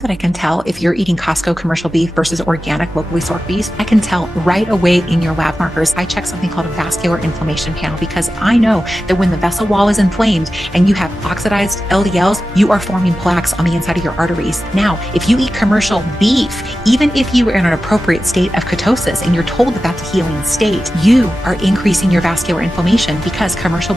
that I can tell if you're eating Costco commercial beef versus organic locally sourced beef. I can tell right away in your lab markers. I check something called a vascular inflammation panel because I know that when the vessel wall is inflamed and you have oxidized LDLs, you are forming plaques on the inside of your arteries. Now, if you eat commercial beef, even if you are in an appropriate state of ketosis and you're told that that's a healing state, you are increasing your vascular inflammation because commercial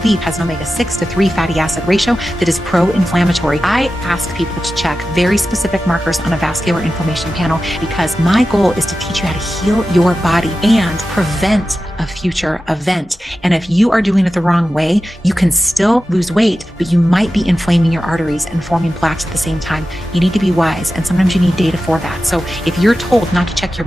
beef has an omega 6 to 3 fatty acid ratio that is pro inflammatory. I ask people to check very specific markers on a vascular inflammation panel because my goal is to teach you how to heal your body and prevent a future event. And if you are doing it the wrong way, you can still lose weight, but you might be inflaming your arteries and forming plaques at the same time. You need to be wise, and sometimes you need data for that. So if you're told not to check your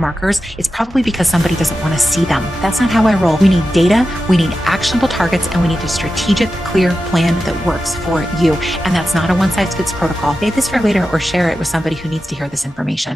markers, it's probably because somebody doesn't want to see them. That's not how I roll. We need data, we need actionable targets, and we need a strategic, clear plan that works for you. And that's not a one size fits protocol. Save this for later or share it with somebody who needs to hear this information.